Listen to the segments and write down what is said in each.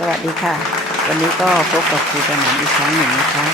สวัสดีค่ะ วันนี้ก็พบกับครูกระหนอีกครั้งหนึ่งนะคะ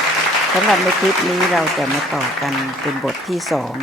สำหรับในคลิปนี้เราจะมาต่อกันเป็นบทที่สอง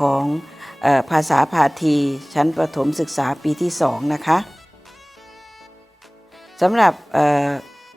ของออภาษาพาทีชั้นประถมศึกษาปีที่สองนะคะสำหรับ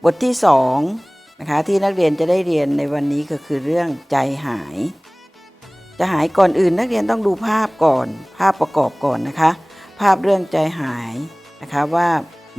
บทที่สองนะคะที่นักเรียนจะได้เรียนในวันนี้ก็คือเรื่องใจหาย จะหายก่อนอื่นนักเรียนต้องดูภาพก่อน ภาพประกอบก่อนนะคะ ภาพเรื่องใจหายนะคะว่า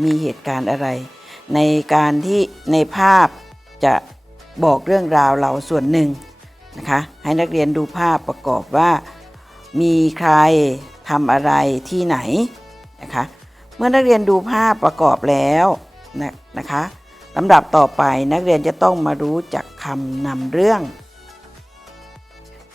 มีเหตุการณ์อะไร ในการที่ในภาพจะบอกเรื่องราวเราส่วนหนึ่งนะคะให้นักเรียนดูภาพประกอบว่า มีใครทำอะไรที่ไหนนะคะเมื่อนักเรียนดูภาพประกอบแล้วนะนะคะลำดับต่อไปนักเรียนจะต้องมารู้จักคำนำเรื่อง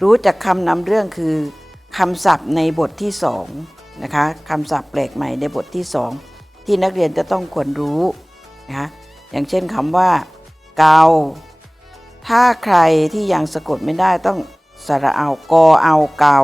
รู้จักคำนำเรื่องคือคำศัพท์ในบทที่สองนะคะคำศัพท์แปลกใหม่ในบทที่สองที่นักเรียนจะต้องควรรู้ นะคะอย่างเช่นคำว่า เกา ถ้าใครที่ยังสะกดไม่ได้ต้องสระเอากอเอาเกา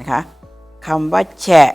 นะคะคำว่าแฉะ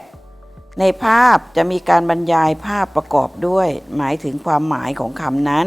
ในภาพจะมีการบรรยายภาพประกอบด้วย หมายถึงความหมายของคำนั้น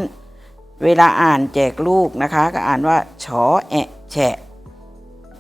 เวลาอ่านแจกลูกนะคะ ก็อ่านว่าชอแอะแฉะ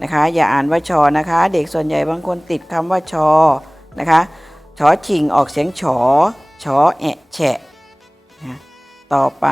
นะคะอย่าอ่านว่าชอนะคะ เด็กส่วนใหญ่บางคนติดคำว่าชอนะคะชอชิงออกเสียงฉอชอแอะแฉะ นะต่อไป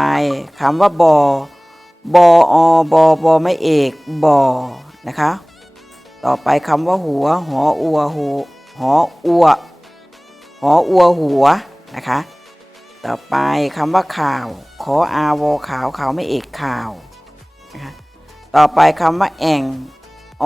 คำว่าบอบออบอบอไม่เอกบอนะคะ ต่อไปคำว่าหัว หออัวหูหออัวหออัวหัวนะคะ ต่อไปคำว่าข่าว ขออาวอขาวขาวไม่เอกข่าวนะคะต่อไปคำว่าแองอ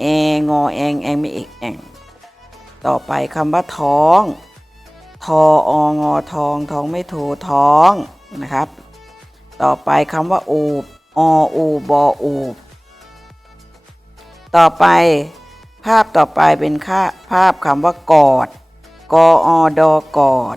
แองอแองแองไม่เอกแองต่อไปคำว่าท้อง ทอองอทองทองไม่โทท้องนะครับ ต่อไปคำว่าอูบออูบออูบ ต่อไปภาพต่อไปเป็นค่าภาพคำว่ากอดกออดอกอด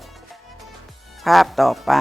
ภาพต่อไป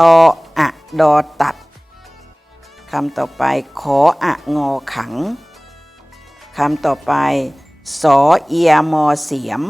ตออะดอตัดคำต่อไปขออะงอขังคำต่อไปสอเอียมอเสียม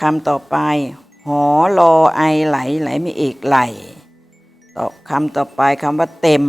คำต่อไป หอรอไอไหลไหลไม่เอกไหลต่อคำต่อไปคำว่าเต็ม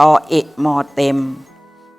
ตอเอะมอเต็ม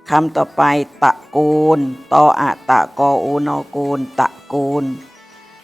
คำต่อไป ตะโกนตออะตะกออูนอโกนตะโกน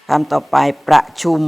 คำต่อไปประชุม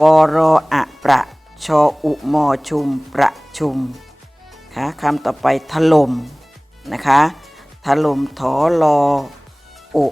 ปรออะประชออุมอชุมประชุมค่ะคำต่อไปถล่มนะคะถล่มถอรออุ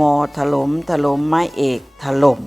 มอถล่มถล่มไม้เอกถล่ม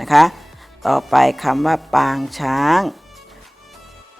นะคะ ต่อไปคำว่าปางช้าง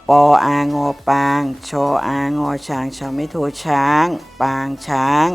ปออางอปาง ชออางอช้างชาวไม่โทช้าง ปางช้าง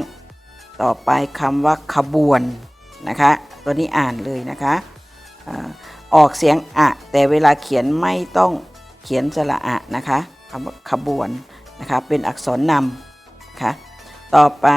ต่อไปคำว่าขบวนนะคะ ตัวนี้อ่านเลยนะคะอออกเสียงอะแต่เวลาเขียนไม่ต้องเขียนสระอะนะคะคำว่าขบวนนะคะเป็นอักษรนำนะคะต่อไป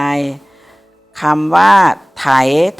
คำว่า ไถ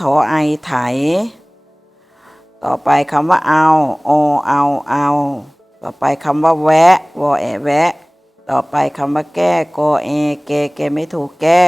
ถอไอไถ ต่อไปคำว่าเอาอเอาเอาต่อไปคำว่าแวะวอแอแวะ ต่อไปคำว่าแก้กอเอแกแกไม่ถูกแก้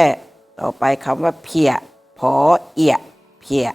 ต่อไปคำว่าเพียพอเอียเพีย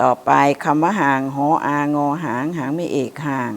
ต่อไปคำว่าห่างหออางอหางหางไม่เอกห่าง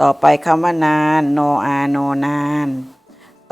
ต่อไปคำว่านานนออานนาน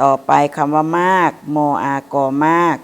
ต่อไปคำว่ามาก โมอากอมาก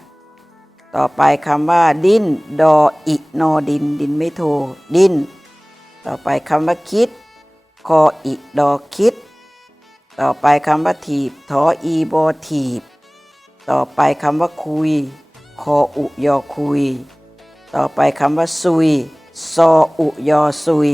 ต่อไปคำว่า ดิ้น ดออินดิน ดินไม่โท ดิ้น ต่อไปคำว่าคิด คออิดอคิด ต่อไปคำว่าถีบ ทออีบอถีบ ต่อไปคำว่าคุย คออุยอคุย ต่อไปคำว่าซุย ซออุยอซุย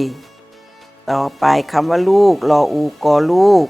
ต่อไปคำว่าลูก รออูกอลูก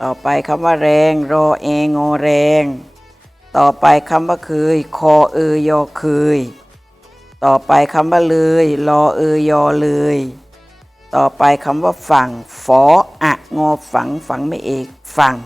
ต่อไปคำว่าแรง รอเองอแรง ต่อไปคำว่าเคย คอเอยอเคย ต่อไปคำว่าเลย รอเอยอเลย ต่อไปคำว่าฝั่งฝออะงอฝังฝังไม่เอกฝั่ง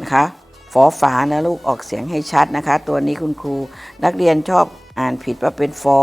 นะคะฝอฝานะลูกออกเสียงให้ชัดนะคะ ตัวนี้คุณครูนักเรียนชอบอ่านผิดว่าเป็นฟอ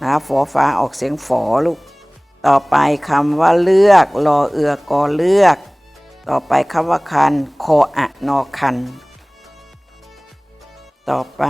นะคะฝอฟ้าออกเสียงฝอลูก ต่อไปคำว่าเลือก รอเอือกอเลือก ต่อไปคำว่าคัน คออะนอคัน ต่อไป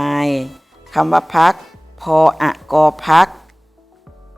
คำว่าพัก พออะกอพัก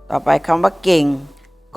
ต่อไปคำว่าเก่ง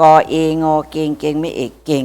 กอเองอเก่งเก่งไม่เอกเก่ง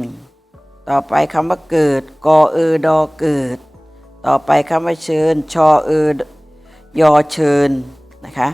ต่อไปคำว่าเกิด กอเออดอเกิด ต่อไปคำว่าเชิญ ชอเออยอเชิญนะคะ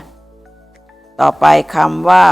ต่อไปคำว่า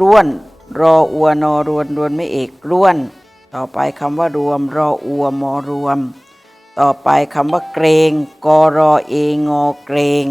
ร่วน รออัวนอรวนรวนไม่เอกร่วน ต่อไปคำว่ารวม รออัวมอรรวม ต่อไปคำว่าเกรงกรอเองอเกรง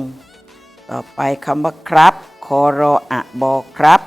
ต่อไปคำว่าครับคอรออะบอครับ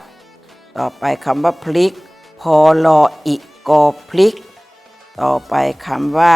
ต่อไปคำว่าพลิกพอลออิกอพลิก ต่อไปคำว่า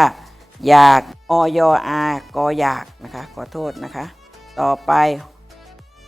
อยากอยอากออยากนะคะขอโทษนะคะ ต่อไป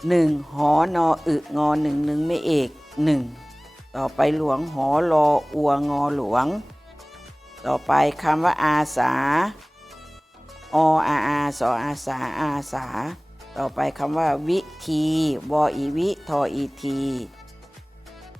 หนึ่งหอนออึงอหนึ่งหนึ่งไม่เอกหนึ่งต่อไปหลวงหอรออัวงอหลวง ต่อไปคำว่าอาสา ออาอาสออาสาอาสา ต่อไปคำว่า วิธีวออีวิทออีที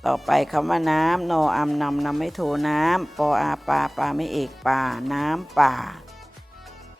ต่อไปคำว่าน้ำโนออำนำนำไม่โทน้ำปออาปาปาไม่เอกป่า น้ำป่า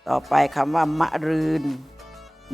ต่อไปคำว่ามะรืน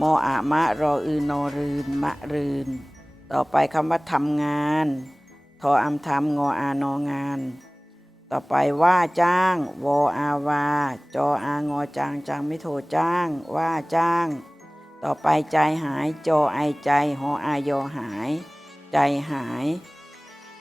มออามะรออือนอรืนมะรืน ต่อไปคำว่าทำงาน ทออำทำงออานองาน ต่อไปว่าจ้าง วออาวา จออางอจางจางไม่โทจ้าง ว่าจ้าง ต่อไปใจหาย จอไอใจ หออายอหาย ใจหาย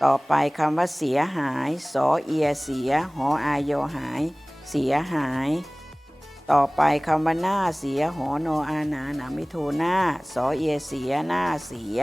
ต่อไปคำว่าเสียหาย สอเอียเสีย หออายอหาย เสียหาย ต่อไปคำว่าหน้าเสีย หอนออาหนาหนาไม่โทหน้า สอเอียเสีย หน้าเสีย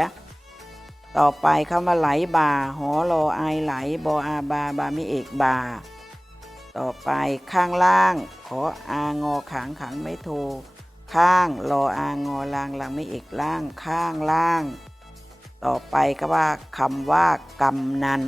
ต่อไปคำว่าไหลบาหอรอไอไหลบออาบาบาไม่เอกบา ต่อไปข้างล่าง ขออางอขังขังไม่โท ข้างรออางอลางลางไม่เอกล่างข้างล่าง ต่อไปก็ว่าคำว่ากำนัน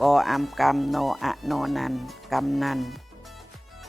กออำกำโนอะโนนันกำนัน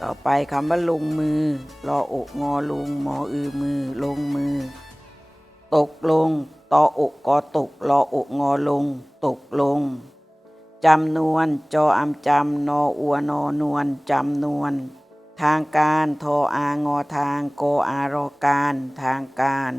ต่อไปคำว่าลงมือรออกงอลงมออือมือลงมือ ตกลง ตออกกอตกรออกงอลง ตกลงจำนวน จออำจำนออัวนอนวลจำนวน ทางการทออางอทางโกอารอการทางการ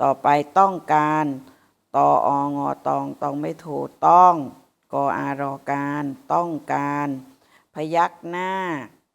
ต่อไปต้องการตอองอตองตองไม่ถูกต้องกออารอการต้องการ พยักหน้า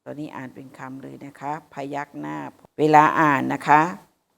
ตัวนี้อ่านเป็นคำเลยนะคะ พยักหน้า เวลาอ่านนะคะ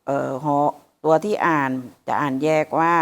เอ่อหอ ตัวที่อ่านจะอ่านแยกว่า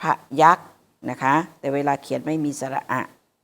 พยักนะคะ แต่เวลาเขียนไม่มีสระอะ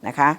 นะคะ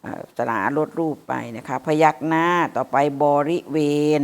เอ่อสระลดรูปไปนะคะพยักหน้าต่อไปบริเวณ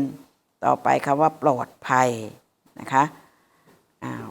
ต่อไปคำว่าปลอดภัยนะคะอ้าว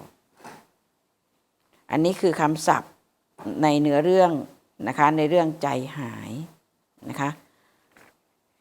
อันนี้คือคำศัพท์ในเนื้อเรื่องนะคะในเรื่องใจหายนะคะ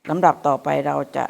ลำดับต่อไปเราจะ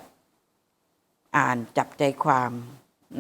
อ่านจับใจความ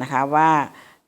นะคะว่า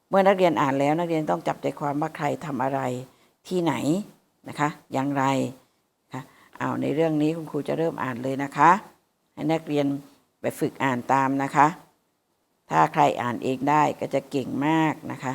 เมื่อนักเรียนอ่านแล้วนักเรียนต้องจับใจความว่าใครทำอะไรที่ไหนนะคะอย่างไรคะเอาในเรื่องนี้คุณครูจะเริ่มอ่านเลยนะคะ ให้นักเรียนไปฝึกอ่านตามนะคะ ถ้าใครอ่านเองได้ก็จะเก่งมากนะคะ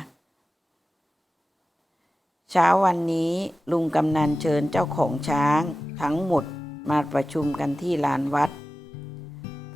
เช้าวันนี้ลุงกำนันเชิญเจ้าของช้างทั้งหมดมาประชุมกันที่ลานวัด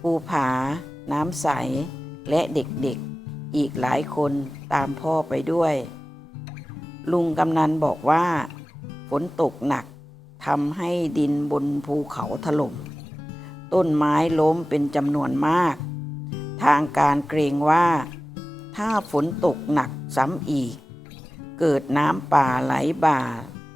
ภูผา น้ำใส และเด็กๆ อีกหลายคนตามพ่อไปด้วย ลุงกำนันบอกว่า ฝนตกหนักทำให้ดินบนภูเขาถล่ม ต้นไม้ล้มเป็นจำนวนมาก ทางการเกรงว่า ถ้าฝนตกหนักซ้ำอีก เกิดน้ำป่าไหลบ่า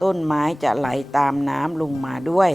ต้นไม้จะไหลตามน้ำลงมาด้วย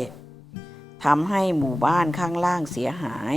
ทำให้หมู่บ้านข้างล่างเสียหาย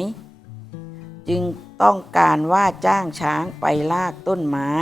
จึงต้องการว่าจ้างช้างไปลากต้นไม้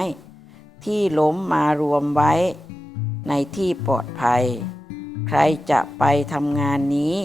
ที่ล้มมารวมไว้ ในที่ปลอดภัย ใครจะไปทำงานนี้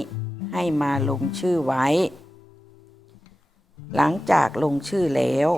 ให้มาลงชื่อไว้ หลังจากลงชื่อแล้ว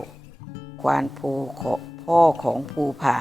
ควานภูพ่อของภูผา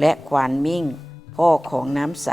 และควานมิ่ง พ่อของน้ำใส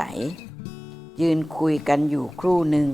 ยืนคุยกันอยู่ครู่หนึ่ง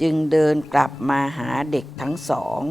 จึงเดินกลับมาหาเด็กทั้งสอง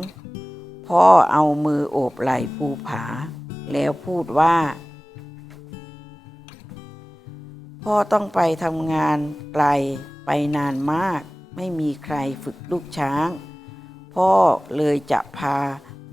พ่อเอามือโอบไหล่ภูผา แล้วพูดว่า พ่อต้องไปทำงานไกลไปนานมาก ไม่มีใครฝึกลูกช้าง พ่อเลยจะพา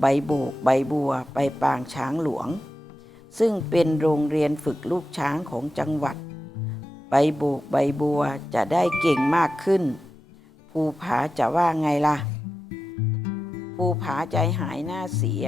ใบโบกใบบัวไปปางช้างหลวง ซึ่งเป็นโรงเรียนฝึกลูกช้างของจังหวัด ใบโบกใบบัวจะได้เก่งมากขึ้นภูผาจะว่าไงล่ะ ภูผาใจหายหน้าเสีย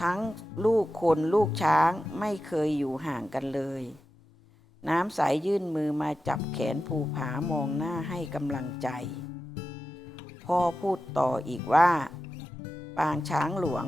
ทั้งลูกคนลูกช้างไม่เคยอยู่ห่างกันเลย น้ำใสยื่นมือมาจับแขนภูผามองหน้าให้กำลังใจ พ่อพูดต่ออีกว่า ปางช้างหลวง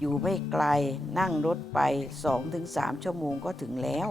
อยู่ไม่ไกลนั่งรถไปสองถึงสามชั่วโมงก็ถึงแล้ว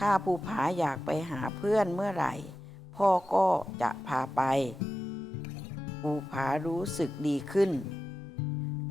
ถ้าภูผาอยากไปหาเพื่อนเมื่อไหร่ พ่อก็จะพาไป ภูผารู้สึกดีขึ้น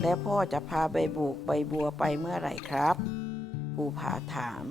และพ่อจะพาใบบุกใบบัวไปเมื่อไหร่ครับ ภูผาถาม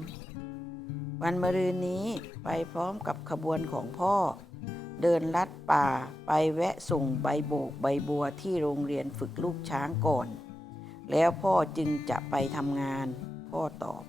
วันมะรืนนี้ไปพร้อมกับขบวนของพ่อ เดินลัดป่าไปแวะส่งใบโบกใบบัวที่โรงเรียนฝึกลูกช้างก่อน แล้วพ่อจึงจะไปทำงาน พ่อตอบ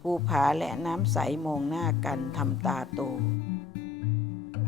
ภูผาและน้ำใสมองหน้ากันทำตาโต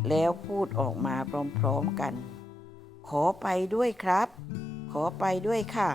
แล้วพูดออกมาพร้อมๆกัน ขอไปด้วยครับ ขอไปด้วยค่ะ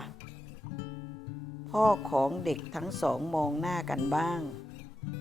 พ่อของเด็กทั้งสองมองหน้ากันบ้าง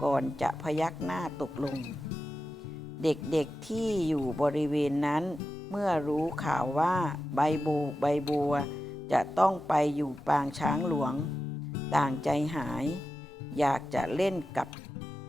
ก่อนจะพยักหน้าตกลง เด็กๆที่อยู่บริเวณนั้น เมื่อรู้ข่าวว่าใบโบกใบบัว จะต้องไปอยู่ปางช้างหลวง ต่างใจหาย อยากจะเล่นกับ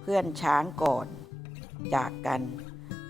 เพื่อนช้างก่อน จากกัน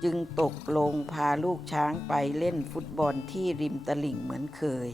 จึงตกลงพาลูกช้างไปเล่นฟุตบอลที่ริมตลิ่งเหมือนเคย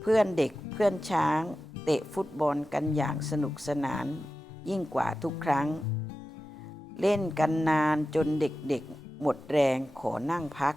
เพื่อนเด็กเพื่อนช้างเตะฟุตบอลกันอย่างสนุกสนาน ยิ่งกว่าทุกครั้ง เล่นกันนานจนเด็กๆ หมดแรงขอนั่งพัก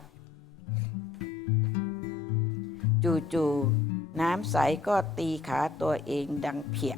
จู่ๆน้ำใสก็ตีขาตัวเองดังเพีย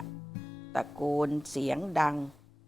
ตะโกนเสียงดัง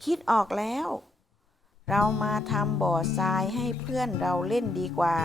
คิดออกแล้ว เรามาทำบ่อทรายให้เพื่อนเราเล่นดีกว่า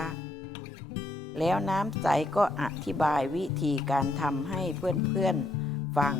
แล้วน้ำใสก็อธิบายวิธีการทำให้เพื่อนๆฟัง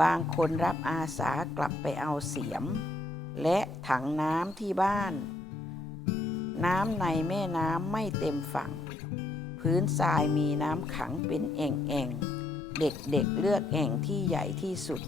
บางคนรับอาสากลับไปเอาเสียม และถังน้ำที่บ้าน น้ำในแม่น้ำไม่เต็มฝั่ง พื้นทรายมีน้ำขังเป็นแอ่งๆ เด็กๆเเลือกแอ่งที่ใหญ่ที่สุด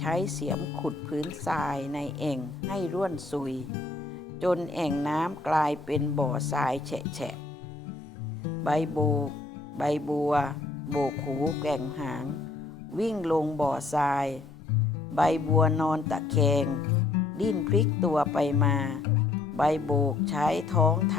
ใช้เสียมขุดพื้นทรายในแอ่งให้ร่วนซุย จนแอ่งน้ำกลายเป็นบ่อทรายแฉะใบโบกใบบัว โบกหูแก่งหาง วิ่งลงบ่อทราย ใบบัวนอนตะแคง ดิ้นพลิกตัวไปมา ใบโบกใช้ท้องไถ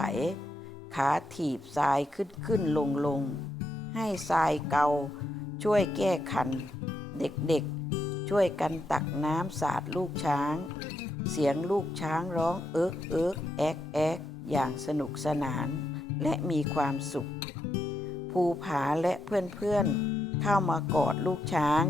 ขาถีบทรายขึ้นขึ้นลงลงให้ทรายเกาช่วยแก้คัน เด็กๆ ช่วยกันตักน้ำสาดลูกช้าง เสียงลูกช้างร้องเอิกเอิกแอกแอกอย่างสนุกสนานและมีความสุข ภูผาและเพื่อนๆ เข้ามากอดลูกช้าง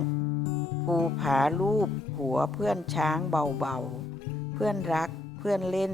ภูผาลูบหัวเพื่อนช้างเบาๆ เพื่อนรักเพื่อนเล่น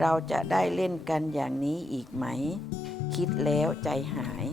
เราจะได้เล่นกันอย่างนี้อีกไหม คิดแล้วใจหาย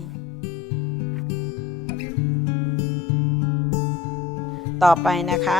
ต่อไปนะคะ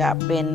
จะเป็น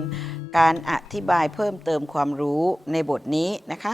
การอธิบายเพิ่มเติมความรู้ในบทนี้นะคะ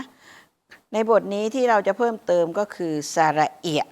ในบทนี้ที่เราจะเพิ่มเติมก็คือสระเอีย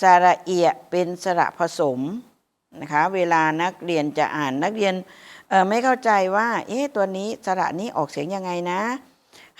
สระเอียเป็นสระผสมนะคะเวลานักเรียนจะอ่านนักเรียนไม่เข้าใจว่าเอ๊ะตัวนี้สระนี้ออกเสียงยังไงนะ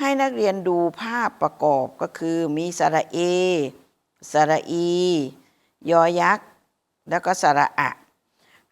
ให้นักเรียนดูภาพประกอบก็คือมีสระเอสระอี ยอยักษ์ แล้วก็สระอะ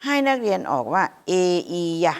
ให้นักเรียนออกว่าเออียะ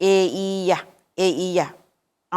เออียะเออียะ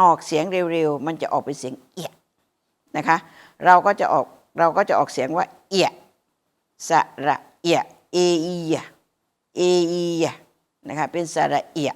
ออกเสียงเร็วๆ มันจะออกเป็นเสียงเอียนะคะ เราก็จะออกเราก็จะออกเสียงว่าเอียสระเอียเออียะเออียะนะคะเป็นสระเอีย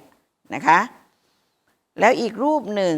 นะคะ แล้วอีกรูปหนึ่ง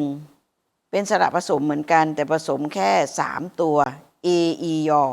เป็นสระผสมเหมือนกัน แต่ผสมแค่สามตัว เออียอ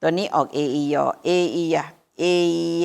ตัวนี้ออกเออียอเออียะ เอี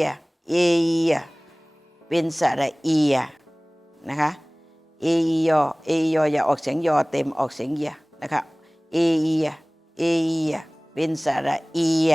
ยเอียเป็นสระเอียนะคะเอียเอียออย่าออกเสียงยอเต็มออกเสียงเอียนะคะเอียเอียเป็นสระเอีย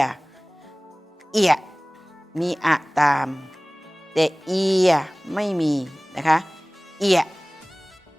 เอียมีอะตาม แต่เอียไม่มีนะคะเอีย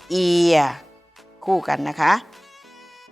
เอียคู่กันนะคะ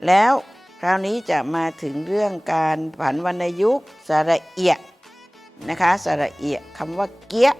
แล้วคราวนี้จะมาถึงเรื่องการผันวรรณยุกต์สระเอีย นะคะสระเอียคำว่าเกี้ย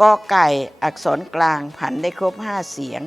กอไก่อักษรกลางผันได้ครบ 5 เสียง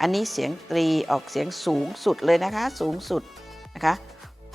อันนี้เสียงตรีออกเสียงสูงสุดเลยนะคะ สูงสุดนะคะ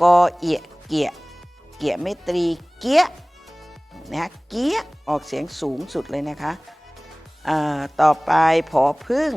กอเอียเกียเกียไม่ตรีเกี้ยนะคะเกี้ยออกเสียงสูงสุดเลยนะคะต่อไปผอพึ่ง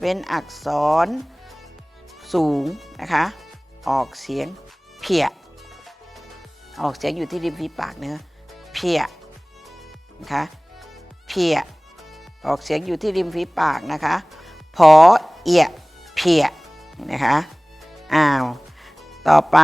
เป็นอักษรสูงนะคะออกเสียงเพียออกเสียงอยู่ที่ริมฝีปากเนื้อ พียนะคะเพียออกเสียงอยู่ที่ริมฝีปากนะคะพอเอียเพียนะคะอ้าวต่อไป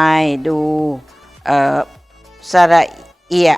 ดูเอ่อสระเอีย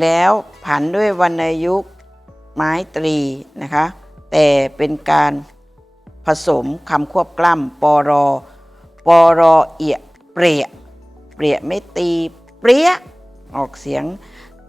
แล้วผันด้วยวรรณยุกต์ไม้ตรีนะคะแต่เป็นการผสมคำควบกล้ำปอรอปอรอเอียเปรียเปรียไม่ตีเปรี้ยออกเสียง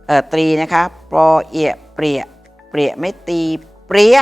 เอ่อตรีนะคะปอเอียเปรียเปรียไม่ตีเปรี้ย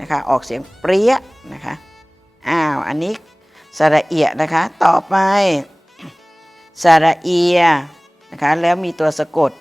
นะคะออกเสียงเปรี้ยนะคะอ้าวอันนี้สระเอียนะคะต่อไปสระเอียนะคะแล้วมีตัวสะกด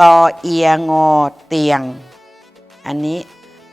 ตอเอียงอเตียง อันนี้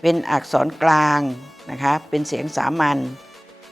เป็นอักษรกลางนะคะเป็นเสียงสามัญ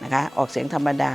นะคะออกเสียงธรรมดา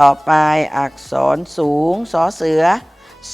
ต่อไปอักษรสูงสอเสือ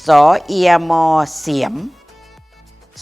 สอเอียมอเสียม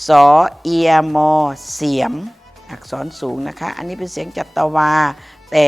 สอเอียมอเสียม อักษรสูงนะคะ อันนี้เป็นเสียงจัตวา แต่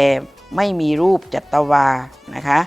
ไม่มีรูปจัตวานะคะ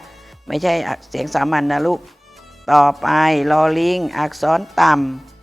ไม่ใช่เสียงสามัญนนะลูก ต่อไปลอลิง อักษรต่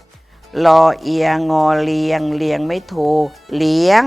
ำลอเอียงอเลียงเลียงไม่โทเลี้ยง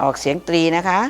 ออกเสียงตรีนะคะ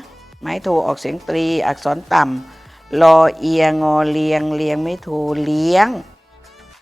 ไม้โทออกเสียงตรี อักษรต่ำลอเอียงอเลียงเลียงไม่โทเลี้ยง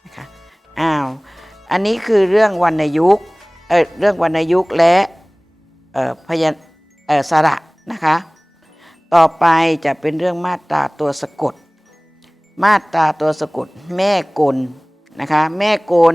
นะคะอ้าว อันนี้คือเรื่องวรรณยุกเออเรื่องวรรณยุกและเออพยัญเออสระนะคะ ต่อไปจะเป็นเรื่องมาตราตัวสะกด มาตราตัวสะกดแม่กลนะคะ แม่กล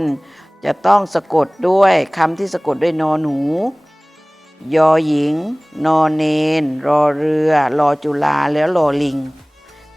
จะต้องสะกดด้วยคำที่สะกดด้วยนอหนู ยอหญิง นอเนน รอเรือ รอจุฬาแล้วรอลิง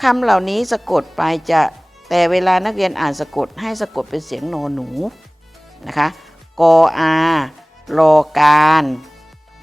คำเหล่านี้สะกดไปจะแต่เวลานักเรียนอ่านสะกดให้สะกดเป็นเสียงนอหนู นะคะกออารอการ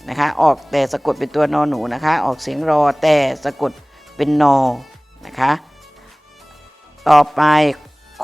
นะคะออกแต่สะกดเป็นตัวนอหนูนะคะออกเสียงรอแต่สะกดเป็นนอนะคะต่อไป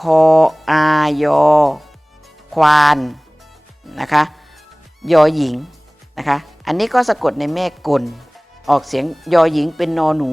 คออายอควานนะคะยอหญิงนะคะอันนี้ก็สะกดในแม่กลออกเสียงยอหญิงเป็นนอหนู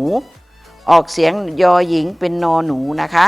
ออกเสียงยอหญิงเป็นนอหนูนะคะ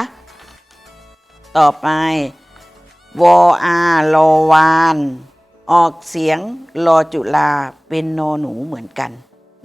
ต่อไป วออาลอวาน ออกเสียงลอจุลาเป็นนอหนูเหมือนกัน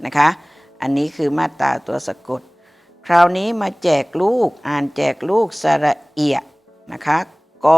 นะคะ อันนี้คือมาตราตัวสะกด คราวนี้มาแจกลูกอ่านแจกลูกสระเอียนะคะก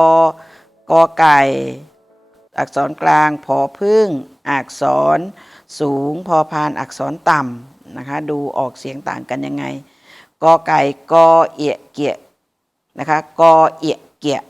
กอไก่ อักษรกลางพอพึ่ง อักษรสูงพอพานอักษรต่ำนะคะ ดูออกเสียงต่างกันยังไงกอไก่กอเอียเกียนะคะกอเอียเกีย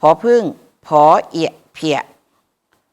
พอพึ่ง พอเอียเพีย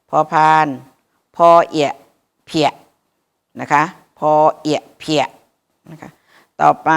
พอพาน พอเอียเพียนะคะ พอเอียเพียนะคะ ต่อไป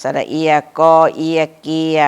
สระเอียกอเอียเกีย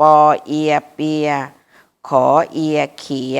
ปอเอียเปีย ขอเอียเขีย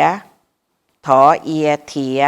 ถอเอียเถีย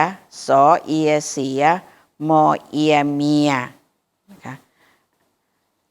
สอเอียเสีย มอเอียเมียนะคะ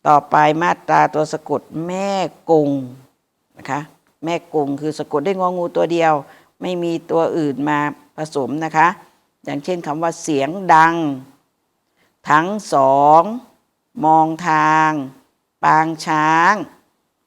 ต่อไปมาตราตัวสะกดแม่กงนะคะ แม่กงคือสะกดด้วยงองูตัวเดียว ไม่มีตัวอื่นมาผสมนะคะ อย่างเช่นคำว่าเสียงดัง ทั้งสอง มองทาง ปางช้าง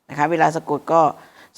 นะคะเวลาสะกดก็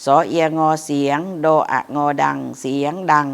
สอเอียงอเสียง โดอะงอดัง เสียงดัง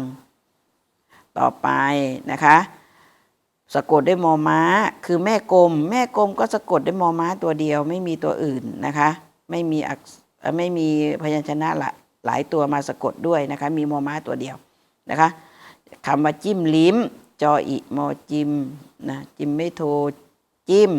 ต่อไปนะคะสะกดด้วยมอม้า คือแม่กลม แม่กลมก็สะกดด้วยมอม้าตัวเดียว ไม่มีตัวอื่นนะคะ ไม่มีอักษ ไม่มีพยัญชนะหลายหลายตัวมาสะกดด้วยนะคะ มีมอม้าตัวเดียวนะคะคำว่าจิ้มลิ้ม จออิมอจิมนะจิมไม่โทจิ้ม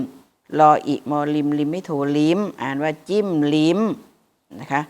รออิมอลิมลิมไม่โทลิ้ม อ่านว่าจิ้มลิ้มนะคะ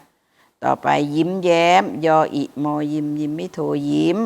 ต่อไปยิ้มแย้ม ยออิมอยิมยิมไม่โทยิ้ม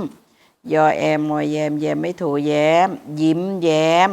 ยอแอมมอแยมแยมไม่โทแย้ม ยิ้มแย้ม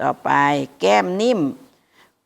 ต่อไปแก้มนิ่ม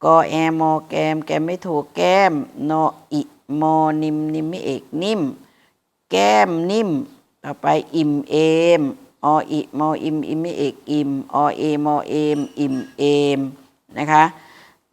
กอแอมอแกม แกมไม่โทแก้มนออิมอนิมนิมไม่เอกนิ่ม แก้มนิ่ม ต่อไปอิ่มเอมอออิมออิมอิมไม่เอกอิมอเอมอเอมอิมเอมนะคะ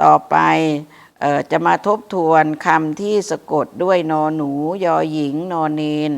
ต่อไปจะมาทบทวนคำที่สะกดด้วยนอหนู ยอหญิง นอเนน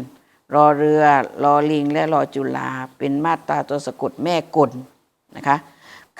รอเรือ รอลิง และรอจุลา เป็นมาตราตัวสะกดแม่กลนะคะ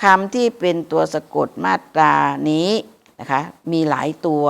คำที่เป็นตัวสะกดมาตรานี้นะคะมีหลายตัว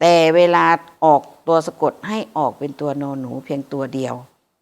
แต่เวลาออกตัวสะกดให้ออกเป็นตัวนอหนูเพียงตัวเดียว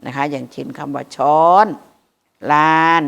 นะคะอย่างเช่นคำว่าช้อนลาน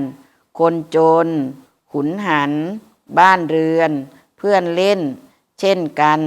คนจนหุนหัน บ้านเรือน เพื่อนเล่น เช่นกัน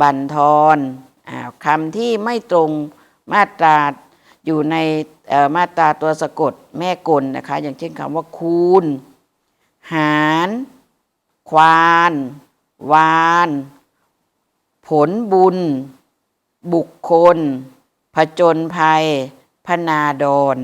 บันทอนอคำที่ไม่ตรงมาตราอยู่ในมาตราตัวสะกดแม่กลนะคะ อย่างเช่นคำว่าคูณ หาร ควาน วาน ผลบุญ บุคคล ผจญภัย พนาดรน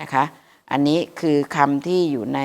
นะคะ อันนี้คือคำที่อยู่ใน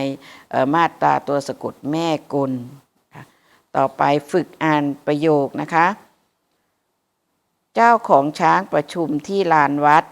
มาตราตัวสะกดแม่กล ต่อไปฝึกอ่านประโยคนะคะ เจ้าของช้างประชุมที่ลานวัด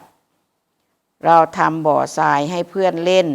เราทำบ่อทรายให้เพื่อนเล่น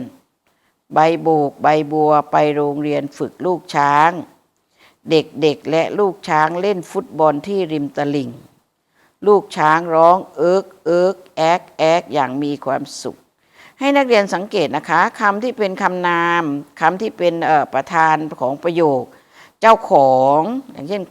ใบโบกใบบัวไปโรงเรียนฝึกลูกช้าง เด็กๆและลูกช้างเล่นฟุตบอลที่ริมตลิ่ง ลูกช้างร้องเอิกเอิกแอกแอกอย่างมีความสุข ให้นักเรียนสังเกตนะคะคำที่เป็นคำนามคำที่เป็นประธานของประโยค เจ้าของอย่างเช่น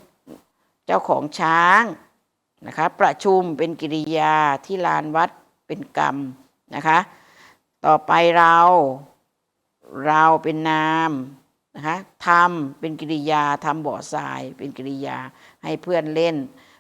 เจ้าของช้างนะคะประชุมเป็นกิริยาที่ลานวัดเป็นกรรมนะคะ ต่อไปเรา เราเป็นนามนะคะทำเป็นกิริยาทำบ่อทราย เป็นกิริยาให้เพื่อนเล่น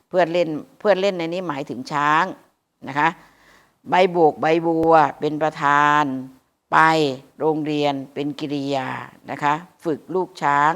เพื่อนเล่นเพื่อนเล่นในนี้หมายถึงช้างนะคะใบโบกใบบัวเป็นประธาน ไปโรงเรียนเป็นกิริยานะคะฝึกลูกช้าง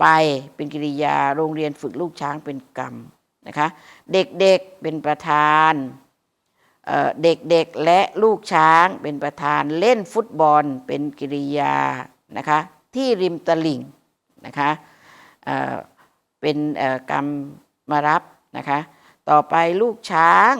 ไปเป็นกิริยาโรงเรียนฝึกลูกช้างเป็นกรรมนะคะเด็กๆเป็นประธาน เด็กๆและลูกช้างเป็นประธานเล่นฟุตบอลเป็นกิริยานะคะที่ริมตลิ่งนะคะเเป็นกรรมมารับนะคะต่อไปลูกช้าง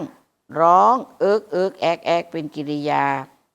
ร้องเอิกเอิกแอกแอกเป็นกิริยา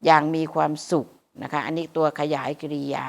อย่างมีความสุขนะคะอันนี้ตัวขยายกิริยา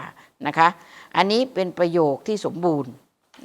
นะคะอันนี้เป็นประโยคที่สมบูรณ์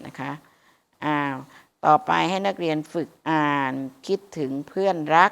นะคะอ้าวต่อไปให้นักเรียนฝึกอ่านคิดถึงเพื่อนรัก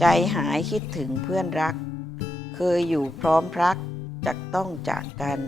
ใจหายคิดถึงเพื่อนรัก เคยอยู่พร้อมรักจะต้องจากกัน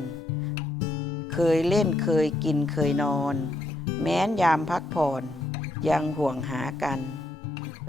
เคยเล่นเคยกินเคยนอน แม้นยามพักผ่อนยังห่วงหากัน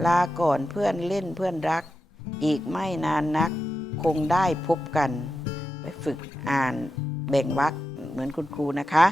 ลาก่อนเพื่อนเล่นเพื่อนรัก อีกไม่นานนักคงได้พบกัน ไปฝึกอ่านแบ่งวรรคเหมือนคุณครูนะคะ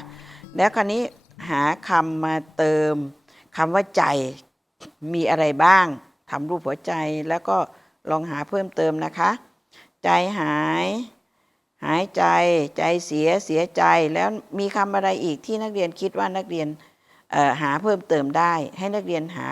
แล้วคราวนี้หาคำมาเติมคำว่าใจมีอะไรบ้าง ทำรูปหัวใจแล้วก็ลองหาเพิ่มเติมนะคะ ใจหาย หายใจ ใจเสียเสียใจแล้วมีคำอะไรอีกที่นักเรียนคิดว่านักเรียนหาเพิ่มเติมได้ ให้นักเรียนหา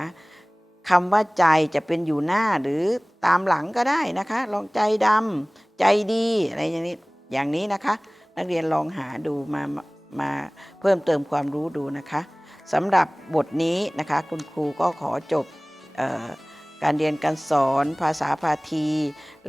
คำว่าใจจะเป็นอยู่หน้าหรือตามหลังก็ได้นะคะ ลองใจดำใจดีอะไรอย่างนี้อย่างนี้นะคะ นักเรียนลองหาดูมามาเพิ่มเติมความรู้ดูนะคะสำหรับบทนี้นะคะ คุณครูก็ขอจบออ การเรียนการสอนภาษาพาที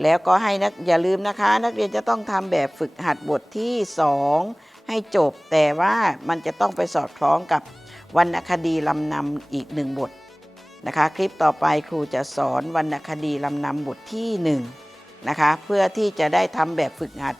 แล้วก็ให้นักอย่าลืมนะคะ นักเรียนจะต้องทำแบบฝึกหัดบทที่ 2 ให้จบ แต่ว่ามันจะต้องไปสอดคล้องกับวรรณคดีลำนำอีกหนึ่งบทนะคะ คลิปต่อไปครูจะสอนวรรณคดีลำนำบทที่ 1 นะคะ เพื่อที่จะได้ทำแบบฝึกหัด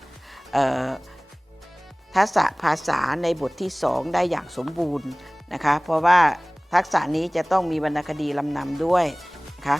ทักษะภาษาในบทที่ 2 ได้อย่างสมบูรณ์นะคะ เพราะว่าทักษะนี้จะต้องมีวรรณคดีลำนำด้วย นะคะ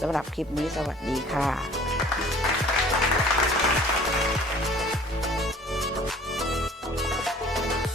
สำหรับคลิปนี้สวัสดีค่ะ